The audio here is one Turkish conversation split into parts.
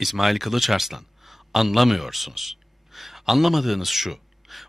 İsmail Kılıçarslan, anlamıyorsunuz. Anlamadığınız şu,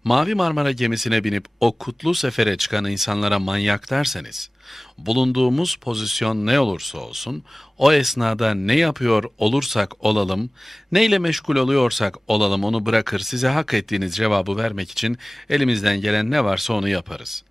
Mavi Marmara gemisine binip o kutlu sefere çıkan insanlara manyak derseniz, bulunduğumuz pozisyon ne olursa olsun, o esnada ne yapıyor olursak olalım, neyle meşgul oluyorsak olalım onu bırakır size hak ettiğiniz cevabı vermek için elimizden gelen ne varsa onu yaparız.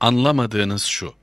Anlamadığınız şu,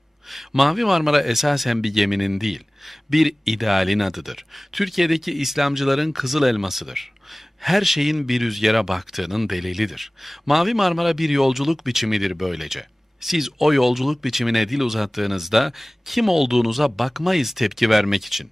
Mavi Marmara esasen bir geminin değil, bir idealin adıdır. Türkiye'deki İslamcıların kızıl elmasıdır. Her şeyin bir rüzgara baktığının delilidir. Mavi Marmara bir yolculuk biçimidir böylece. Siz o yolculuk biçimine dil uzattığınızda kim olduğunuza bakmayız tepki vermek için.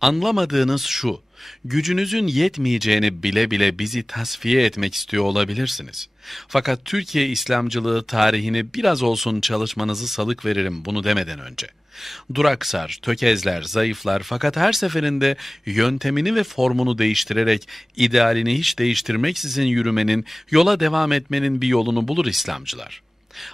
Anlamadığınız şu, gücünüzün yetmeyeceğini bile bile bizi tasfiye etmek istiyor olabilirsiniz. Fakat Türkiye İslamcılığı tarihini biraz olsun çalışmanızı salık veririm bunu demeden önce. Duraksar, tökezler, zayıflar fakat her seferinde yöntemini ve formunu değiştirerek idealini hiç değiştirmeksizin yürümenin, yola devam etmenin bir yolunu bulur İslamcılar.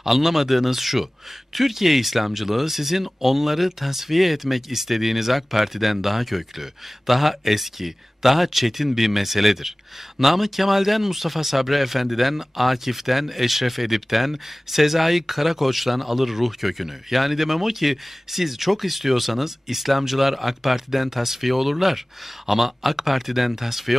Anlamadığınız şu, Türkiye İslamcılığı sizin onları tasfiye etmek istediğiniz AK Parti'den daha köklü, daha eski, daha çetin bir meseledir. Namık Kemal'den Mustafa Sabri Efendi'den, Akif'ten, Eşref Edip'ten, Sezai Karakoç'tan alır ruh kökünü. Yani demem o ki siz çok istiyorsanız İslamcılar AK Parti'den tasfiye olurlar. Ama AK Parti'den tasfiye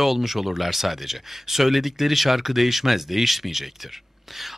olmuş olurlar sadece. Söyledikleri şarkı değişmez, değişmeyecektir.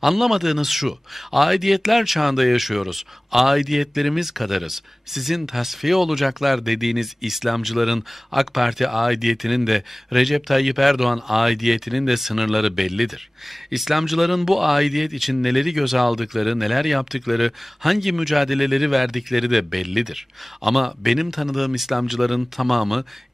Anlamadığınız şu, aidiyetler çağında yaşıyoruz. Aidiyetlerimiz kadarız. Sizin tasfiye olacaklar dediğiniz İslamcıların AK Parti aidiyetinin de Recep Tayyip Erdoğan aidiyetinin de sınırları bellidir. İslamcıların bu aidiyet için neleri göze aldıkları, neler yaptıkları, hangi mücadeleleri verdikleri de bellidir. Ama benim tanıdığım İslamcıların tamamı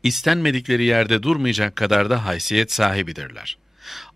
istenmedikleri yerde durmayacak kadar da haysiyet sahibidirler.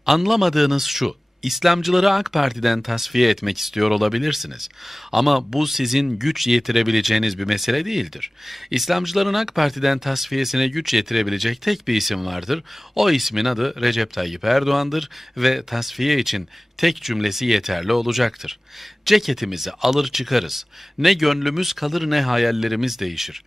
Anlamadığınız şu, İslamcıları AK Parti'den tasfiye etmek istiyor olabilirsiniz. Ama bu sizin güç yetirebileceğiniz bir mesele değildir. İslamcıların AK Parti'den tasfiyesine güç yetirebilecek tek bir isim vardır. O ismin adı Recep Tayyip Erdoğan'dır ve tasfiye için tek cümlesi yeterli olacaktır. Ceketimizi alır çıkarız. Ne gönlümüz kalır ne hayallerimiz değişir.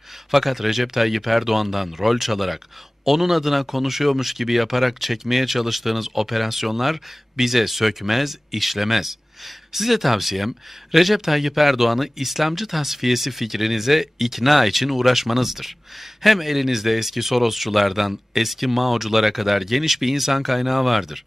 Fakat Recep Tayyip Erdoğan'dan rol çalarak onun adına konuşuyormuş gibi yaparak çekmeye çalıştığınız operasyonlar bize sökmez, işlemez. Size tavsiyem Recep Tayyip Erdoğan'ı İslamcı tasfiyesi fikrinize ikna için uğraşmanızdır. Hem elinizde eski Sorosçulardan eski Mao'culara kadar geniş bir insan kaynağı vardır.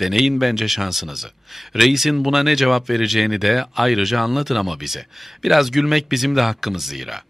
Deneyin bence şansınızı. Reisin buna ne cevap vereceğini de ayrıca anlatın ama bize. Biraz gülmek bizim de hakkımız zira.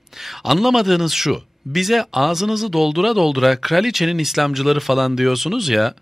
Anlamadığınız şu, bize ağzınızı doldura doldura kraliçenin İslamcıları falan diyorsunuz ya,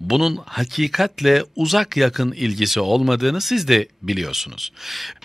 bunun hakikatle uzak yakın ilgisi olmadığını siz de biliyorsunuz.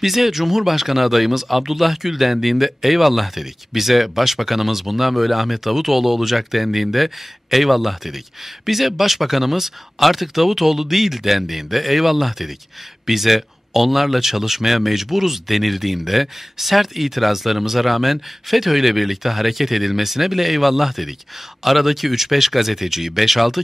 Bize Cumhurbaşkanı adayımız Abdullah Gül dendiğinde eyvallah dedik. Bize Başbakanımız bundan böyle Ahmet Davutoğlu olacak dendiğinde eyvallah dedik. Bize Başbakanımız artık Davutoğlu değil dendiğinde eyvallah dedik. Bize onlarla çalışmaya mecburuz denildiğinde sert itirazlarımıza rağmen FETÖ ile birlikte hareket edilmesine bile eyvallah dedik. Aradaki 3-5 gazeteciyi 5-6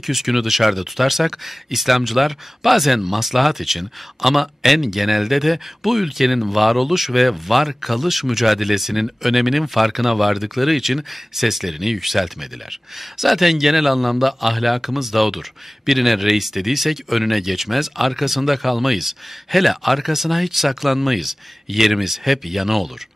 küskünü dışarıda tutarsak İslamcılar bazen maslahat için ama en genelde de bu ülkenin varoluş ve var kalış mücadelesinin öneminin farkına vardıkları için seslerini yükseltmediler. Zaten genel anlamda ahlakımız da odur. Birine reis dediysek önüne geçmez, arkasında kalmayız. Hele arkasına hiç saklanmayız. Yerimiz hep yana olur.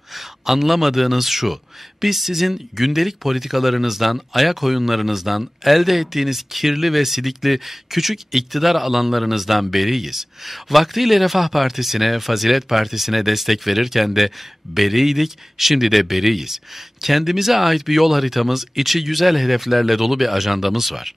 Anlamadığınız şu, biz sizin gündelik politikalarınızdan, ayak oyunlarınızdan, elde ettiğiniz kirli ve sidikli küçük iktidar alanlarınızdan beriyiz. Vaktiyle Refah Partisi'ne, Fazilet Partisi'ne destek verirken de beriydik, şimdi de beriyiz. Kendimize ait bir yol haritamız, içi güzel hedeflerle dolu bir ajandamız var.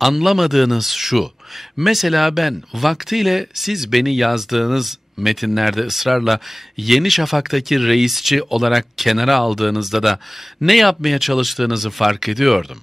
Anlamadığınız şu, mesela ben vaktiyle siz beni yazdığınız metinlerde ısrarla Yeni Şafak'taki reisçi olarak kenara aldığınızda da ne yapmaya çalıştığınızı fark ediyordum.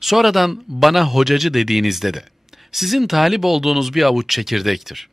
Sonradan bana hocacı dediğinizde de sizin talip olduğunuz bir avuç çekirdektir.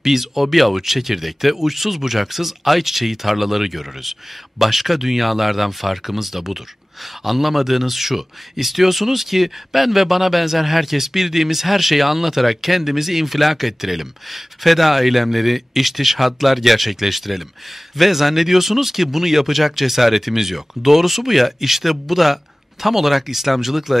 Biz o bir avuç çekirdekte uçsuz bucaksız ayçiçeği tarlaları görürüz. Başka dünyalardan farkımız da budur. Anlamadığınız şu, istiyorsunuz ki ben ve bana benzer herkes bildiğimiz her şeyi anlatarak kendimizi infilak ettirelim. Feda eylemleri, iştişhatlar gerçekleştirelim. Ve zannediyorsunuz ki bunu yapacak cesaretimiz yok. Doğrusu bu ya, işte bu da tam olarak İslamcılıkla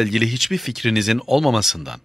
ilgili hiçbir fikrinizin olmamasından,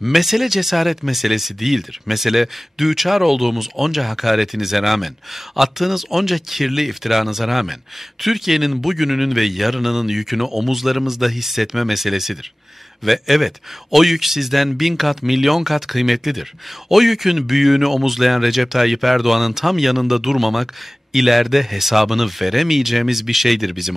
mesele cesaret meselesi değildir. Mesele düçar olduğumuz onca hakaretinize rağmen, attığınız onca kirli iftiranıza rağmen, Türkiye'nin bugününün ve yarınının yükünü omuzlarımızda hissetme meselesidir. Ve evet, o yük sizden bin kat, milyon kat kıymetlidir. O yükün büyüğünü omuzlayan Recep Tayyip Erdoğan'ın tam yanında durmamak, ileride hesabını veremeyeceğimiz bir şeydir bizim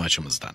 açımızdan.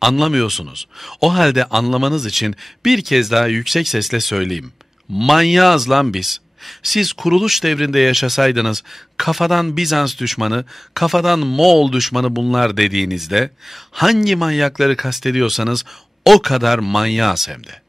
Anlamıyorsunuz. O halde anlamanız için bir kez daha yüksek sesle söyleyeyim. Manyağız lan biz. Siz kuruluş devrinde yaşasaydınız, kafadan Bizans düşmanı, kafadan Moğol düşmanı bunlar dediğinizde, hangi manyakları kastediyorsanız o kadar manyağız hem de.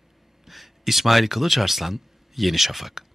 İsmail Kılıçarslan, Yeni Şafak